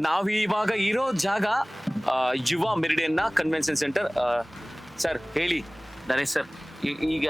ನಾವು ಇವಾಗ ಇರೋ ಜಾಗ ಯುವ ಮೆರಿಡಿಯನ್ನ ಕನ್ವೆನ್ಷನ್ ಸೆಂಟರ್ ಸರ್ ಹೇಳಿ. ನರೇಶ್ ಸರ್ ಈಗ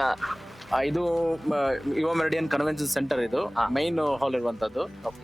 ಆ, ಇದು ಮ, ಯುವ ಮೆರಿಡಿಯನ್ ಕನ್ವೆನ್ಷನ್ ಸೆಂಟರ್ ಇದು. ಮೈನ್ ಹಾಲ್ ಇರುವಂತದ್ದು.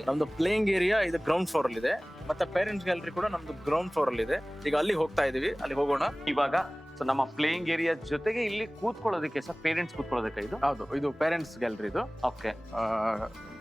ನಮ್ದು ಪ್ಲೇಯಿಂಗ್ ಏರಿಯಾ ಇದು ಗ್ರೌಂಡ್ ಫ್ಲೋರ್ ಅಲ್ಲಿ ಇದೆ ಮತ್ತೆ ಪೇರೆಂಟ್ಸ್ ಗ್ಯಾಲರಿ ಕೂಡ ನಮ್ದು ಗ್ರೌಂಡ್ ಫ್ಲೋರ್ ಅಲ್ಲಿ ಇದೆ ಈಗ ಅಲ್ಲಿ ಹೋಗ್ತಾ ಇದೀವಿ ಅಲ್ಲಿ ಹೋಗೋಣ. ಇವಾಗ ಸೊ ನಮ್ಮ ಪ್ಲೇಯಿಂಗ್ ಏರಿಯಾ ಜೊತೆಗೆ ಇಲ್ಲಿ ಕೂತ್ಕೊಳ್ಳೋದಕ್ಕೆ ಸರ್ ಪೇರೆಂಟ್ಸ್ ಕೂತ್ಕೊಳ್ಳೋದಕ್ಕೆ ಇದು? ಹೌದು ಇದು ಪೇರೆಂಟ್ಸ್ ಗ್ಯಾಲರಿ ಇದು. ಓಕೆ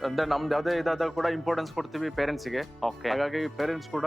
ಅಂದ್ರೆ ನಮ್ದು ಯಾವುದೇ ಇದಾದಾಗ ಕೂಡ ಇಂಪಾರ್ಟೆನ್ಸ್ ಕೊಡ್ತೀವಿ ಪೇರೆಂಟ್ಸ್ಗೆ ಓಕೆ ಹಾಗಾಗಿ ಪೇರೆಂಟ್ಸ್ ಕೂಡ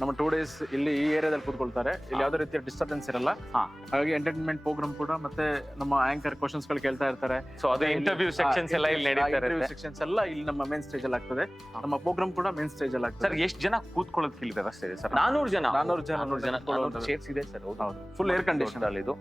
ನಮ್ಮ ಟೂ ಡೇಸ್ ಇಲ್ಲಿ ಈ ಏರಿಯಾದಲ್ಲಿ ಕೂತ್ಕೊಳ್ತಾರೆ. ಇಲ್ಲಿ ಯಾವ್ದೇ ರೀತಿಯ ಡಿಸ್ಟರ್ಬೆನ್ಸ್ ಇರಲ್ಲ. ಹಾ. ಹಾಗಾಗಿ ಎಂಟರ್ಟೈನ್ಮೆಂಟ್ ಪ್ರೋಗ್ರಾಮ್ ಕೂಡ ಮತ್ತೆ ನಮ್ಮ ಆಂಕರ್ ಕ್ವಶನ್ಸ್ಗಳು ಕೇಳ್ತಾ ಇರ್ತಾರೆ. ಸೊ ಅದು ಇಂಟರ್ವ್ಯೂ ಸೆಕ್ಷನ್ಸ್ ಎಲ್ಲ ಇಲ್ಲಿ ನಡೀತಾ ಇರುತ್ತೆ. ಸೆಕ್ಷನ್ಸ್ ಎಲ್ಲ ಇಲ್ಲಿ ನಮ್ಮ ಮೇನ್ ಸ್ಟೇಜ್ ಅಲ್ಲಿ ಆಗ್ತದೆ. ನಮ್ಮ ಪ್ರೋಗ್ರಾಮ್ ಕೂಡ ಮೇನ್ ಸ್ಟೇಜ್ ಅಲ್ಲಿ ಸರ್ ಆಗ್ತದೆ ಎಷ್ಟು ಜನ ಕೂತ್ಕೊಳ್ಳೋದಕ್ಕೆ ಇಲ್ಲಿ ವ್ಯವಸ್ಥೆ ಇದೆ? ಸರ್ ನಾನೂರು ಜನ. ನಾನೂರು ಜನ ನಾನೂರು ಜನ. ಚೇರ್ಸ್ ಇದೆ ಸರ್ ಹೌದು. ಹೌದು. ಫುಲ್ ಏರ್ ಕಂಡೀಷನ್ ಅಲ್ಲಿ ಇದು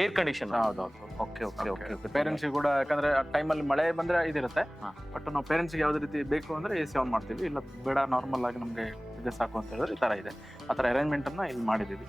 ಏರ್ ಕಂಡೀಷನ್ ಹೌದು ಓಕೆ ಓಕೆ ಓಕೆ ಪೇರೆಂಟ್ಸ್ ಕೂಡ ಯಾಕಂದ್ರೆ ಆ ಟೈಮಲ್ಲಿ ಮಳೆ ಬಂದ್ರೆ ಇದಿರುತ್ತೆ. ಬಟ್ ನಾವು ಪೇರೆಂಟ್ಸ್ ಯಾವ್ದು ರೀತಿ ಬೇಕು ಅಂದ್ರೆ ಎ ಸಿ ಆನ್ ಮಾಡ್ತೀವಿ. ಇಲ್ಲ ಬೇಡ ನಾರ್ಮಲ್ ಆಗಿ ನಮ್ಗೆ ಇದೆ ಸಾಕು ಅಂತ ಹೇಳಿದ್ರೆ ಈ ತರ ಇದೆ. ಆ ತರ ಅರೇಂಜ್ಮೆಂಟ್ ಅನ್ನ ಇಲ್ಲಿ ಮಾಡಿದೀವಿ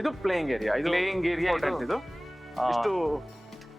ಇದು ಪ್ಲೇಯಿಂಗ್ ಏರಿಯಾ ಇದು ಪ್ಲೇಯಿಂಗ್ ಏರಿಯಾ ಇದು ಇಷ್ಟು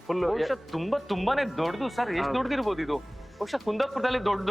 ಫುಲ್ ಬಹುಶಃ ತುಂಬಾ ತುಂಬಾನೇ ದೊಡ್ಡದು ಸರ್. ಎಷ್ಟು. ದೊಡ್ಡದಿರ್ಬೋದು ಇದು? ಬಹುಶಃ ಕುಂದಾಪುರದಲ್ಲಿ ದೊಡ್ಡ.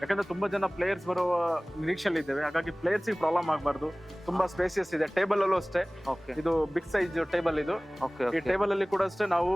ಯಾಕಂದ್ರೆ ತುಂಬಾ ಜನ ಪ್ಲೇಯರ್ಸ್ ಬರುವ ನಿರೀಕ್ಷೆಯಲ್ಲಿ ಇದ್ದೇವೆ. ಹಾಗಾಗಿ ಪ್ಲೇಯರ್ಸ್ ಪ್ರಾಬ್ಲಮ್ ಆಗಬಾರ್ದು. ತುಂಬಾ ಸ್ಪೇಸಿಯಸ್ ಇದೆ. ಟೇಬಲ್ ಅಲ್ಲೂ ಅಷ್ಟೇ. ಇದು ಬಿಗ್ ಸೈಜ್ ಟೇಬಲ್ ಇದು. ಈ. ಟೇಬಲ್ ಅಲ್ಲಿ ಕೂಡ ಅಷ್ಟೇ ನಾವು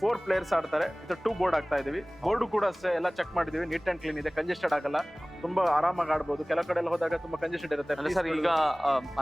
ಫೋರ್ ಪ್ಲೇಯರ್ಸ್ ಆಡ್ತಾರೆ. ಇದು ಟೂ ಬೋರ್ಡ್ ಆಗ್ತಾ ಇದೀವಿ ಬೋರ್ಡ್ ಕೂಡ ಅಷ್ಟೇ ಎಲ್ಲ ಚೆಕ್ ಮಾಡಿದೀವಿ ನೀಟ್ ಅಂಡ್ ಕ್ಲೀನ್ ಇದೆ. ಕಂಜೆಸ್ಟೆಡ್ ಆಗಲ್ಲ. ತುಂಬಾ ಆರಾಮಾಗಿ ಆಡ್ಬೋದು. ಕೆಲ ಕಡೆ ಎಲ್ಲ ಹೋದಾಗ ತುಂಬಾ ಕಂಜೆಷನ್ ಇರುತ್ತೆ. ಅಲ್ಲ ಸರ್ ಈಗ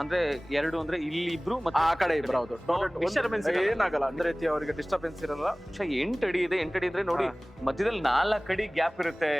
ಅಂದ್ರೆ ಎರಡು ಅಂದ್ರೆ ಇಲ್ಲಿ ಇಬ್ರು ಮತ್ತೆ ಆ ಕಡೆ ಇಬ್ರು ಹೌದು. disturbance ಏನಾಗಲ್ಲ ಅಂದ್ರೆ ರೀತಿ ಅವರಿಗೆ ಡಿಸ್ಟರ್ಬೆನ್ಸ್ ಇರಲ್ಲ. ಬಹುಶಃ ಎಂಟು ಅಡಿ ಇದೆ ಎಂಟು ಅಡಿ ಅಂದ್ರೆ ನೋಡಿ ಮಧ್ಯದಲ್ಲಿ ನಾಲ್ಕು ಅಡಿ ಗ್ಯಾಪ್ ಇರುತ್ತೆ.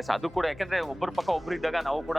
ಎಸ್ ಅದು ಕೂಡ ಯಾಕಂದ್ರೆ ಒಬ್ಬರ ಪಕ್ಕ ಒಬ್ರು ಇದ್ದಾಗ ನಾವು ಕೂಡ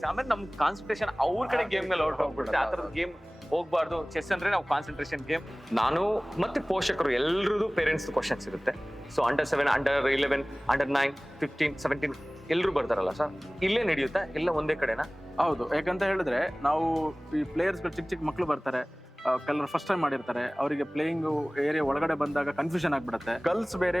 ಆಮೇಲೆ ನಮ್ ಕಾನ್ಸಂಟ್ರೇಷನ್ ಅವ್ರ ಕಡೆ ಗೇಮ್ ಮೇಲೆ ಔಟ್ ಹೋಗ್ಬಿಡುತ್ತೆ. ಆ ತರದ ಗೇಮ್ ಹೋಗ್ಬಾರ್ದು. ಚೆಸ್ ಅಂದ್ರೆ ನಾವು ಕಾನ್ಸಂಟ್ರೇಷನ್ ಗೇಮ್ ನಾನು ಮತ್ತೆ ಪೋಷಕರು ಎಲ್ರದ್ದು ಪೇರೆಂಟ್ಸ್ ಕ್ವಶನ್ಸ್ ಇರುತ್ತೆ. So under seven under eleven under nine fifteen seventeen ಎಲ್ಲರೂ ಬರ್ತಾರಲ್ಲ ಸರ್? ಇಲ್ಲೇ ನಡೆಯುತ್ತಾ? ಎಲ್ಲ ಒಂದೇ ಕಡೆನಾ? ಹೌದು. ಯಾಕಂತ ಹೇಳಿದ್ರೆ ನಾವು ಈ ಪ್ಲೇಯರ್ಸ್ಗಳು ಚಿಕ್ಕ ಚಿಕ್ಕ ಮಕ್ಕಳು ಬರ್ತಾರೆ. ಕೆಲವರು ಫಸ್ಟ್ ಟೈಮ್ ಮಾಡಿರ್ತಾರೆ. ಅವರಿಗೆ ಪ್ಲೇಯಿಂಗ್ ಏರಿಯಾ ಒಳಗಡೆ ಬಂದಾಗ ಕನ್ಫ್ಯೂಷನ್ ಆಗ್ಬಿಡುತ್ತೆ. ಗರ್ಲ್ಸ್ ಬೇರೆ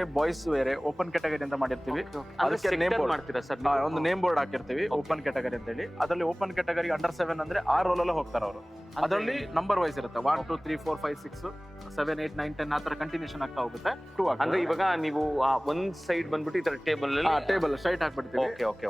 ಬಾಯ್ಸ್ ಬೇರೆ ಓಪನ್ ಕ್ಯಾಟಗರಿ ಅಂತ ಮಾಡಿರ್ತೀವಿ. ಅದಕ್ಕೆ ನೇಮ್ ಬೋರ್ಡ್. ಮಾಡ್ತೀರಾ ಸರ್ ಒಂದು ನೇಮ್ ಬೋರ್ಡ್ ಹಾಕಿರ್ತೀವಿ ಓಪನ್ ಕ್ಯಾಟಗರಿ ಅಂತ ಹೇಳಿ ಅದರಲ್ಲಿ ಓಪನ್ ಕ್ಯಾಟಗರಿ ಅಂಡರ್ ಸೆವೆನ್ ಅಂದ್ರೆ ಆ ರೋಲ್ ಅಲ್ಲೇ ಹೋಗ್ತಾರೆ ಅವರು. ಅದರಲ್ಲಿ ನಂಬರ್ ವೈಸ್ ಇರುತ್ತೆ. One two three four five six seven eight nine ten ಆ ತರ ಕಂಟಿನ್ಯೂಷನ್ ಆಗ್ತಾ ಹೋಗುತ್ತೆ. ಟೂ ಅಂದ್ರೆ ಇವಾಗ ನೀವು ಆ ಒಂದ್ ಸೈಡ್ ಬಂದ್ಬಿಟ್ಟು ಈ ತರ ಟೇಬಲ್ ಟೇಬಲ್ ಸ್ಟ್ರೈಟ್ ಹಾಕ್ಬಿಡ್ತೀವಿ.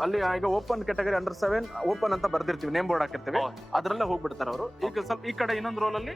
ಅಲ್ಲಿ ಈಗ open category under seven open ಅಂತ ಬರ್ದಿರ್ತೀವಿ ನೇಮ್ ಬೋರ್ಡ್ ಹಾಕಿರ್ತೀವಿ. ಅದರಲ್ಲೇ ಅದ್ರಲ್ಲೇ ಹೋಗ್ಬಿಡ್ತಾರೆ ಅವರು. ಈಗ ಸ್ವಲ್ಪ ಈ ಕಡೆ ಇನ್ನೊಂದು ರೋಲ್ ಅಲ್ಲಿ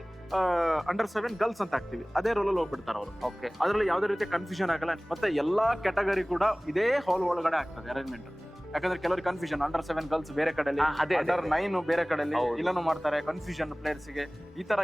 ಅಂಡರ್ ಸೆವೆನ್ ಗರ್ಲ್ಸ್ ಅಂತ ಹಾಕ್ತಿವಿ. ಅದೇ ರೋಲ್ ಅಲ್ಲಿ ಹೋಗ್ಬಿಡ್ತಾರೆ ಅವರು. ಓಕೆ ಅದರಲ್ಲಿ ಯಾವುದೇ ರೀತಿ ಕನ್ಫ್ಯೂಷನ್ ಆಗಲ್ಲ. ಮತ್ತೆ ಎಲ್ಲಾ ಕ್ಯಾಟಗರಿ ಕೂಡ ಇದೇ ಹಾಲ್ ಒಳಗಡೆ ಆಗ್ತದೆ ಅರೇಂಜ್ಮೆಂಟ್ ಯಾಕಂದ್ರೆ ಕೆಲವರು ಕನ್ಫ್ಯೂಷನ್ ಅಂಡರ್ ಸೆವೆನ್ ಗರ್ಲ್ಸ್ ಬೇರೆ ಕಡೆಯಲ್ಲಿ ಅದೇ, ಅಂಡರ್ ನೈನ್ ಬೇರೆ ಕಡೆಯಲ್ಲಿ ಇಲ್ಲನೂ ಇಲ್ಲೂ ಮಾಡ್ತಾರೆ? ಕನ್ಫ್ಯೂಷನ್ ಪ್ಲೇಯರ್ಸ್ಗೆ ಈ ತರ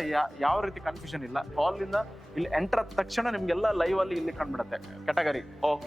ಯಾವ ರೀತಿ ಕನ್ಫ್ಯೂಷನ್ ಇಲ್ಲ. ಹಾಲ್ ಇಂದ ಇಲ್ಲಿ ಎಂಟರ್ ಆದ ತಕ್ಷಣ ನಿಮ್ಗೆಲ್ಲ ಲೈವ್ ಅಲ್ಲಿ ಇಲ್ಲಿ ಕಂಡ್ಬಿಡುತ್ತೆ category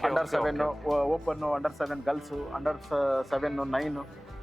under seven open under seven girls under seven nine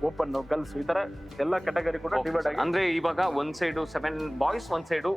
open girls ಈ ತರ ಎಲ್ಲ ಕ್ಯಾಟಗರಿ ಕೂಡ ಡಿವೈಡ್ ಆಗಿ ಅಂದ್ರೆ ಇವಾಗ ಒಂದ್ ಸೈಡ್ ಸೆವೆನ್ ಬಾಯ್ಸ್ ಒಂದ್ ಸೈಡ್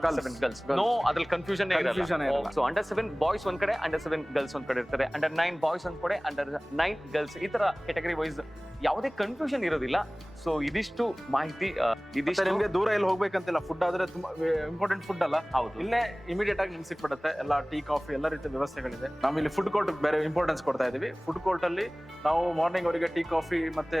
ಗರ್ಲ್ಸ್ ನೋ ಅದ್ರಲ್ಲಿ confusion confusion. So under seven boys ಒಂದ್ ಕಡೆ ಅಂಡರ್ ಸೆವೆನ್ ಗರ್ಲ್ಸ್ ಒಂದ್ ಕಡೆ ಇರ್ತಾರೆ ಅಂಡರ್ ನೈನ್ ಬಾಯ್ಸ್ ಒಂದ್ ಕಡೆ ಅಂಡರ್ ನೈನ್ ಗರ್ಲ್ಸ್ ಈ ತರ ಕ್ಯಾಟಗರಿ ವೈಸ್ ಯಾವುದೇ ಕನ್ಫ್ಯೂಷನ್ ಇರೋದಿಲ್ಲ. ಸೊ ಇದಿಷ್ಟು ಮಾಹಿತಿ ಆ, ಇದಿಷ್ಟು ನಿಮ್ಗೆ ದೂರ ಎಲ್ಲಿ ಹೋಗ್ಬೇಕಂತಿಲ್ಲ. ಫುಡ್ ಆದ್ರೆ ತುಂಬಾ ಇಂಪಾರ್ಟೆಂಟ್ ಫುಡ್ ಅಲ್ಲ. ಹೌದು. ಇಲ್ಲೇ ಇಮಿಡಿಯೇಟ್ ಆಗಿ ನಿಮ್ಗೆ ಸಿಕ್ಬಿಡುತ್ತೆ. ಎಲ್ಲ ಟೀ ಕಾಫಿ ಎಲ್ಲ ರೀತಿಯ ವ್ಯವಸ್ಥೆಗಳಿದೆ. ನಾವು ಇಲ್ಲಿ ಫುಡ್ ಕೋರ್ಟ್ ಬೇರೆ ಇಂಪಾರ್ಟೆನ್ಸ್ ಕೊಡ್ತಾ ಇದೀವಿ. ಫುಡ್ ಕೋರ್ಟ್ ಅಲ್ಲಿ ನಾವು ಮಾರ್ನಿಂಗ್ ಅವರಿಗೆ ಟೀ ಕಾಫಿ ಮತ್ತೆ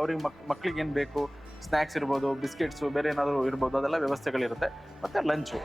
ಅವ್ರಿಗೆ ಮಕ್ಳಿಗೆ ಏನು ಬೇಕು? ಸ್ನಾಕ್ಸ್ ಇರ್ಬೋದು ಬಿಸ್ಕೆಟ್ಸು ಬೇರೆ ಏನಾದರೂ ಇರ್ಬೋದು, ಅದೆಲ್ಲ ವ್ಯವಸ್ಥೆಗಳಿರುತ್ತೆ. ಮತ್ತು ಲಂಚು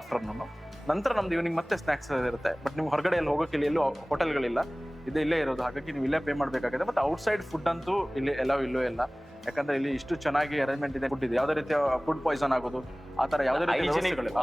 ಆಫ್ಟರ್ನೂನು ನಂತರ ನಮ್ದು ಈವ್ನಿಂಗ್ ಮತ್ತೆ ಸ್ನಾಕ್ಸ್ ಇರುತ್ತೆ. ಬಟ್ ನೀವು ಹೊರಗಡೆ ಎಲ್ಲ ಹೋಗೋಕೆ ಇಲ್ಲಿ ಎಲ್ಲೂ ಹೋಟೆಲ್ಗಳಿಲ್ಲ ಇದು ಇಲ್ಲೇ ಇರೋದು. ಹಾಗಾಗಿ ನೀವು ಇಲ್ಲೇ ಪೇ ಮಾಡಬೇಕಾಗುತ್ತೆ. ಮತ್ತು ಔಟ್ಸೈಡ್ ಫುಡ್ ಅಂತೂ ಇಲ್ಲಿ ಎಲ್ಲವೂ ಇಲ್ಲೂ ಇಲ್ಲ. ಯಾಕಂದ್ರೆ ಇಲ್ಲಿ ಇಷ್ಟು ಚೆನ್ನಾಗಿ ಅರೇಂಜ್ಮೆಂಟ್ ಇದೆ ಫುಡ್ ಇದೆ. ಯಾವುದೇ ರೀತಿಯ ಫುಡ್ ಪಾಯ್ಸನ್ ಆಗೋದು ಆ ತರ ಯಾವುದೇ ರೀತಿಯ ವ್ಯವಸ್ಥೆಗಳಿಲ್ಲ.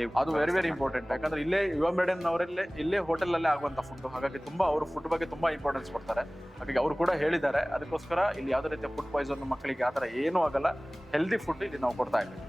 ನೀವು ಅದು ವೆರಿ ವೆರಿ ಇಂಪಾರ್ಟೆಂಟ್ ಯಾಕಂದ್ರೆ ಇಲ್ಲೇ ಯುವ ಮೇಡನ್ ಅವರಲ್ಲೇ ಇಲ್ಲೇ ಹೋಟೆಲ್ ಅಲ್ಲೇ ಆಗುವಂತ ಫುಡ್ ಹಾಗಾಗಿ ತುಂಬಾ ಅವರು ಫುಡ್ ಬಗ್ಗೆ ತುಂಬಾ ಇಂಪಾರ್ಟೆನ್ಸ್ ಕೊಡ್ತಾರೆ. ಹಾಗಾಗಿ ಅವರು ಕೂಡ ಹೇಳಿದ್ದಾರೆ ಅದಕ್ಕೋಸ್ಕರ ಇಲ್ಲಿ ಯಾವುದೇ ರೀತಿಯ ಫುಡ್ ಪಾಯ್ಸನ್ ಮಕ್ಕಳಿಗೆ ಆ ತರ ಏನೂ ಆಗಲ್ಲ. ಹೆಲ್ದಿ ಫುಡ್ ಇಲ್ಲಿ ನಾವು ಕೊಡ್ತಾ ಇದ್ದೀವಿ.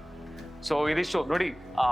ಸೊ ಇದಿಷ್ಟು ನೋಡಿ ಆ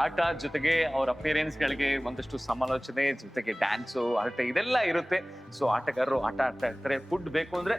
ಆಟ ಜೊತೆಗೆ ಅವ್ರ ಅಪಿಯರೆನ್ಸ್ ಗಳಿಗೆ ಒಂದಷ್ಟು ಸಮಾಲೋಚನೆ ಜೊತೆಗೆ ಡ್ಯಾನ್ಸು ಆಟ ಇದೆಲ್ಲ ಇರುತ್ತೆ. ಸೊ ಆಟಗಾರರು ಆಟ ಆಡ್ತಾ ಇರ್ತಾರೆ. ಫುಡ್ ಬೇಕು ಅಂದ್ರೆ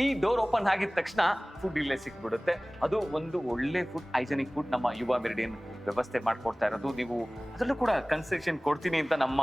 ಈ ಡೋರ್ ಓಪನ್ ಆಗಿದ ತಕ್ಷಣ ಫುಡ್ ಇಲ್ಲೇ ಸಿಕ್ಬಿಡುತ್ತೆ. ಅದು ಒಂದು ಒಳ್ಳೆ ಫುಡ್ ಹೈಜೆನಿಕ್ ಫುಡ್ ನಮ್ಮ ಯುವ ಮೆರಿಡಿಯನ್ ವ್ಯವಸ್ಥೆ ಮಾಡ್ಕೊಡ್ತಾ ಇರೋದು. ನೀವು ಅದರಲ್ಲೂ ಕೂಡ ಕನ್ಸೆಷನ್ ಕೊಡ್ತೀನಿ ಅಂತ ನಮ್ಮ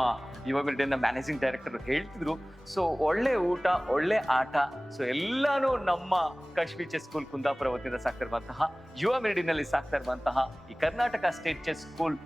ಯುವ ಮೆರಿಡಿಯನ್ ಮ್ಯಾನೇಜಿಂಗ್ ಡೈರೆಕ್ಟರ್ ಹೇಳ್ತಿದ್ರು. ಸೊ ಒಳ್ಳೆ ಊಟ, ಒಳ್ಳೆ ಆಟ ಸೊ ಎಲ್ಲಾನು ನಮ್ಮ ಕಾಶ್ಮೀರ್ ಚೆಸ್ ಸ್ಕೂಲ್ ಕುಂದಾಪುರ ವತಿಯಿಂದ ಸಾಕ್ತಾ ಇರುವಂತಹ ಯುವ ಮೆರಿಡಿನಲ್ಲಿ ಸಾಕ್ತಾ ಇರುವಂತಹ ಈ ಕರ್ನಾಟಕ ಸ್ಟೇಟ್ ಚೆಸ್ ಸ್ಕೂಲ್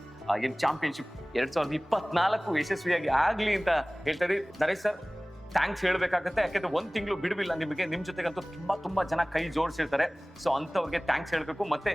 ಏನ್ ಚಾಂಪಿಯನ್ಶಿಪ್ ಎರಡ್ ಸಾವಿರದ ಇಪ್ಪತ್ನಾಲ್ಕು ಯಶಸ್ವಿಯಾಗಿ ಆಗ್ಲಿ ಅಂತ ಹೇಳ್ತಾರೆ ನರೇಶ್ ಸರ್ ಥ್ಯಾಂಕ್ಸ್ ಹೇಳಬೇಕಾಗುತ್ತೆ. ಯಾಕೆಂದ್ರೆ ಒಂದು ತಿಂಗಳು ಬಿಡುವಿಲ್ಲ ನಿಮಗೆ. ನಿಮ್ಮ ಜೊತೆಗಂತೂ ತುಂಬಾ ತುಂಬಾ ಜನ ಕೈ ಜೋಡಿಸಿರ್ತಾರೆ. ಸೊ ಅಂಥವ್ರಿಗೆ ಥ್ಯಾಂಕ್ಸ್ ಹೇಳಬೇಕು. ಮತ್ತೆ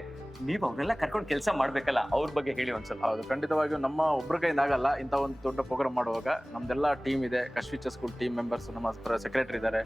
ನೀವು ಅವ್ರನ್ನೆಲ್ಲ ಕರ್ಕೊಂಡು ಕೆಲಸ ಮಾಡಬೇಕಲ್ಲ, ಅವ್ರ ಬಗ್ಗೆ ಹೇಳಿ ಒಂದ್ಸಲ. ಹೌದು, ಖಂಡಿತವಾಗಿಯೂ ನಮ್ಮ ಒಬ್ಬರ ಕೈನಾಗಲ್ಲ ಇಂಥ ಒಂದು ದೊಡ್ಡ ಪ್ರೋಗ್ರಾಮ್ ಮಾಡುವಾಗ ನಮ್ದೆಲ್ಲ ಟೀಮ್ ಇದೆ. ಕಶ್ವಿಚ ಸ್ಕೂಲ್ ಟೀಮ್ ಮೆಂಬರ್ಸ್ ನಮ್ಮ ಸೆಕ್ರೆಟರಿ ಇದ್ದಾರೆ.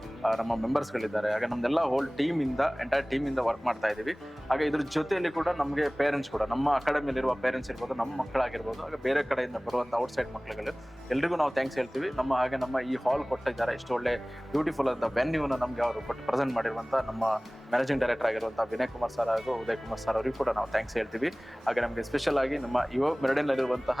ನಮ್ಮ ಮೆಂಬರ್ಸ್ಗಳಿದ್ದಾರೆ ಹಾಗೆ ನಮ್ದೆಲ್ಲ ಹೋಲ್ ಟೀಮ್ ಇಂದ ಎಂಟೈರ್ ಟೀಮ್ ಇಂದ ವರ್ಕ್ ಮಾಡ್ತಾ ಇದ್ದೀವಿ. ಹಾಗೆ ಇದ್ರ ಜೊತೆಯಲ್ಲಿ ಕೂಡ ನಮಗೆ ಪೇರೆಂಟ್ಸ್ ಕೂಡ, ನಮ್ಮ ಅಕಾಡೆಮಿಯಲ್ಲಿರುವ ಪೇರೆಂಟ್ಸ್ ಇರ್ಬೋದು, ನಮ್ಮ ಮಕ್ಕಳಾಗಿರ್ಬೋದು, ಹಾಗೆ ಬೇರೆ ಕಡೆಯಿಂದ ಬರುವಂತ ಔಟ್ಸೈಡ್ ಮಕ್ಕಳುಗಳು. ಎಲ್ರಿಗೂ ನಾವು ಥ್ಯಾಂಕ್ಸ್ ಹೇಳ್ತೀವಿ. ನಮ್ಮ ಹಾಗೆ ನಮ್ಮ ಈ ಹಾಲ್ ಕೊಟ್ಟಿದ್ದಾರೆ ಇಷ್ಟು ಒಳ್ಳೆ ಬ್ಯೂಟಿಫುಲ್ ಅಂತ ವೆನ್ಯೂನ ನಮಗೆ ಅವರು ಕೊಟ್ಟು ಪ್ರೆಸೆಂಟ್ ಮಾಡಿರುವಂತಹ ನಮ್ಮ ಮ್ಯಾನೇಜಿಂಗ್ ಡೈರೆಕ್ಟರ್ ಆಗಿರುವಂತಹ ವಿನಯ್ ಕುಮಾರ್ ಸರ್ ಹಾಗೂ ಉದಯ್ ಕುಮಾರ್ ಸರ್ ಅವರಿಗೂ ಕೂಡ ನಾವು ಥ್ಯಾಂಕ್ಸ್ ಹೇಳ್ತೀವಿ. ಹಾಗೆ ನಮಗೆ ಸ್ಪೆಷಲ್ ಆಗಿ ನಮ್ಮ ಯುವ ಮೆರಡಿನಲ್ಲಿರುವಂತಹ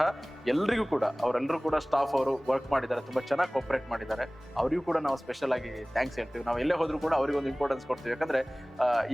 ಎಲ್ರಿಗೂ ಕೂಡ ಅವರೆಲ್ಲರೂ ಕೂಡ ಸ್ಟಾಫ್ ಅವರು ವರ್ಕ್ ಮಾಡಿದ್ದಾರೆ, ತುಂಬಾ ಚೆನ್ನಾಗಿ ಕೋಪರೇಟ್ ಮಾಡಿದ್ದಾರೆ. ಅವರಿಗೂ ಕೂಡ ನಾವು ಸ್ಪೆಷಲ್ ಆಗಿ ಥ್ಯಾಂಕ್ಸ್ ಹೇಳ್ತೀವಿ. ನಾವು ಎಲ್ಲೇ ಹೋದ್ರು ಕೂಡ ಅವರಿಗೆ ಒಂದು ಇಂಪಾರ್ಟೆನ್ಸ್ ಕೊಡ್ತೀವಿ. ಯಾಕಂದ್ರೆ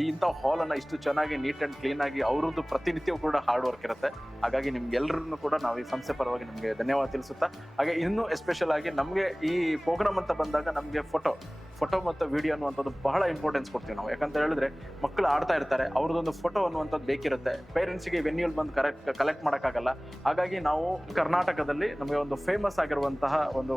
ಈ ಇಂಥ ಹಾಲ್ ಅನ್ನ ಇಷ್ಟು ಚೆನ್ನಾಗಿ ನೀಟ್ ಅಂಡ್ ಕ್ಲೀನ್ ಆಗಿ ಅವರದ್ದು ಪ್ರತಿನಿತ್ಯವೂ ಕೂಡ ಹಾರ್ಡ್ ವರ್ಕ್ ಇರುತ್ತೆ. ಹಾಗಾಗಿ ನಿಮ್ಗೆಲ್ಲರನ್ನು ಕೂಡ ನಾವು ಈ ಸಂಸ್ಥೆ ಪರವಾಗಿ ನಿಮಗೆ ಧನ್ಯವಾದ ತಿಳಿಸುತ್ತಾ, ಹಾಗೆ ಇನ್ನೂ ಎಸ್ಪೆಷಲ್ ಆಗಿ ನಮಗೆ ಈ ಪ್ರೋಗ್ರಾಮ್ ಅಂತ ಬಂದಾಗ ನಮಗೆ ಫೋಟೋ ಫೋಟೋ ಮತ್ತು ವಿಡಿಯೋ ಅನ್ನುವಂಥದ್ದು ಬಹಳ ಇಂಪಾರ್ಟೆನ್ಸ್ ಕೊಡ್ತೀವಿ ನಾವು. ಯಾಕಂತ ಹೇಳಿದ್ರೆ ಮಕ್ಕಳು ಆಡ್ತಾ ಇರ್ತಾರೆ, ಅವ್ರದ್ದೊಂದು ಫೋಟೋ ಅನ್ನುವಂಥದ್ದು ಬೇಕಿರುತ್ತೆ. ಪೇರೆಂಟ್ಸ್ಗೆ ವೆನ್ಯೂಲ್ ಬಂದು ಕರೆಕ್ಟ್ ಕಲೆಕ್ಟ್ ಮಾಡೋಕ್ಕಾಗಲ್ಲ. ಹಾಗಾಗಿ ನಾವು ಕರ್ನಾಟಕದಲ್ಲಿ ನಮಗೆ ಒಂದು ಫೇಮಸ್ ಆಗಿರುವಂತಹ ಒಂದು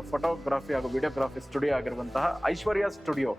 ಫೋಟೋಗ್ರಫಿ ಹಾಗೂ ವಿಡಿಯೋಗ್ರಫಿ ಸ್ಟುಡಿಯೋ ಆಗಿರುವಂತಹ ಐಶ್ವರ್ಯ ಸ್ಟುಡಿಯೋ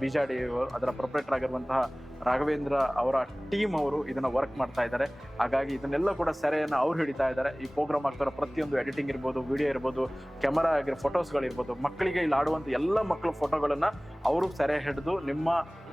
ಬಿಜಾಡಿ ಅದರ ಪ್ರೊಪ್ರೇಟರ್ ಆಗಿರುವಂತಹ ರಾಘವೇಂದ್ರ ಅವರ ಟೀಮ್ ಅವರು ಇದನ್ನ ವರ್ಕ್ ಮಾಡ್ತಾ ಇದ್ದಾರೆ. ಹಾಗಾಗಿ ಇದನ್ನೆಲ್ಲ ಕೂಡ ಸೆರೆಯನ್ನು ಅವ್ರು ಹಿಡಿತಾ ಇದ್ದಾರೆ. ಈ ಪ್ರೋಗ್ರಾಮ್ ಆಗ್ತಾರ ಪ್ರತಿಯೊಂದು ಎಡಿಟಿಂಗ್ ಇರ್ಬೋದು ವಿಡಿಯೋ ಇರ್ಬೋದು ಕ್ಯಾಮರಾ ಆಗಿರೋ ಫೋಟೋಸ್ಗಳಿರ್ಬೋದು ಮಕ್ಕಳಿಗೆ ಇಲ್ಲಿ ಆಡುವಂತ ಎಲ್ಲ ಮಕ್ಕಳ ಫೋಟೋಗಳನ್ನ ಅವರು ಸೆರೆ ಹಿಡಿದು ನಿಮ್ಮ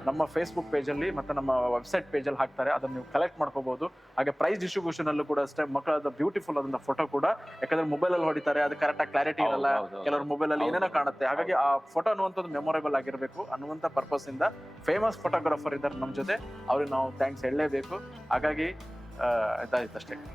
ನಮ್ಮ ಫೇಸ್ಬುಕ್ ಪೇಜಲ್ಲಿ ಮತ್ತೆ ನಮ್ಮ ವೆಬ್ಸೈಟ್ ಪೇಜಲ್ಲಿ ಹಾಕ್ತಾರೆ. ಅದನ್ನ ನೀವು ಕಲೆಕ್ಟ್ ಮಾಡ್ಕೋಬಹುದು ಹಾಗೆ ಪ್ರೈಸ್ ಡಿಸ್ಟ್ರಿಬ್ಯೂಷನ್ ಅಲ್ಲೂ ಕೂಡ ಅಷ್ಟೇ ಮಕ್ಕಳದ ಬ್ಯೂಟಿಫುಲ್ ಆದಂತ ಫೋಟೋ ಕೂಡ ಯಾಕಂದ್ರೆ ಮೊಬೈಲ್ ಅಲ್ಲಿ ಹೊಡಿತಾರೆ ಅದು ಕರೆಕ್ಟ್ ಆಗಿ ಕ್ಲಾರಿಟಿ ಇರಲ್ಲ. ಕೆಲವರು ಹೌದು. ಮೊಬೈಲ್ ಅಲ್ಲಿ ಹೌದು. ಏನೇನೋ ಕಾಣುತ್ತೆ. ಹಾಗಾಗಿ ಆ ಫೋಟೋ ಅನ್ನುವಂಥದ್ದು ಮೆಮೊರೇಬಲ್ ಆಗಿರಬೇಕು. ಅನ್ನುವಂಥ ಪರ್ಪಸ್ ಇಂದ ಫೇಮಸ್ ಫೋಟೋಗ್ರಾಫರ್ ಇದ್ದಾರೆ ನಮ್ಮ ಜೊತೆ. ಅವ್ರಿಗೆ ನಾವು ಥ್ಯಾಂಕ್ಸ್ ಹೇಳಲೇಬೇಕು. ಹಾಗಾಗಿ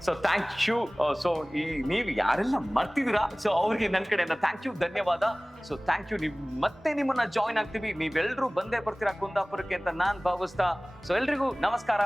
ಸೊ ಥ್ಯಾಂಕ್ ಯು ಸೊ ಈ ನೀವು ಯಾರೆಲ್ಲ ಮರ್ತಿದ್ದೀರಾ? ಸೊ ಅವ್ರಿಗೆ ನನ್ನ ಕಡೆಯಿಂದ ಥ್ಯಾಂಕ್ ಯು ಧನ್ಯವಾದ. ಸೊ ಥ್ಯಾಂಕ್ ಯು ನೀವು ಮತ್ತೆ ನಿಮ್ಮನ್ನ ಜಾಯ್ನ್ ಆಗ್ತೀವಿ. ನೀವೆಲ್ಲರೂ ಬಂದೇ ಬರ್ತೀರಾ ಕುಂದಾಪುರಕ್ಕೆ ಅಂತ ನಾನ್ ಭಾವಿಸ್ತಾ. ಸೊ ಎಲ್ರಿಗೂ ನಮಸ್ಕಾರ.